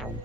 Said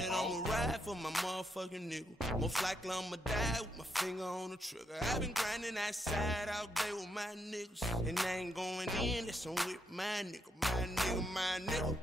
that I'ma ride for my motherfucking nigga. Most likely I'ma die with my finger on the trigger. i been grinding that side all day with my niggas. And I ain't going in, that's on with my nigga. My nigga, my nigga.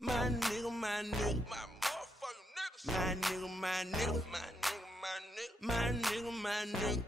My nigga, my nigga. My motherfucking niggas. My nigga, my nigga. My nigga, my nigga. My nigga, my nigga.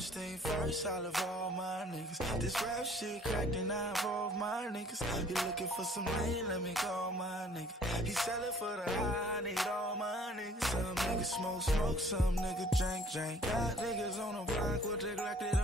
First thing first, I love all my niggas. This rap shit cracked and I involve my niggas. You looking for some lean, let me call my nigga. He sellin' for the high, I need all my niggas. Some niggas smoke, smoke, some niggas drink, drink. Got niggas on the block with the Glock, think.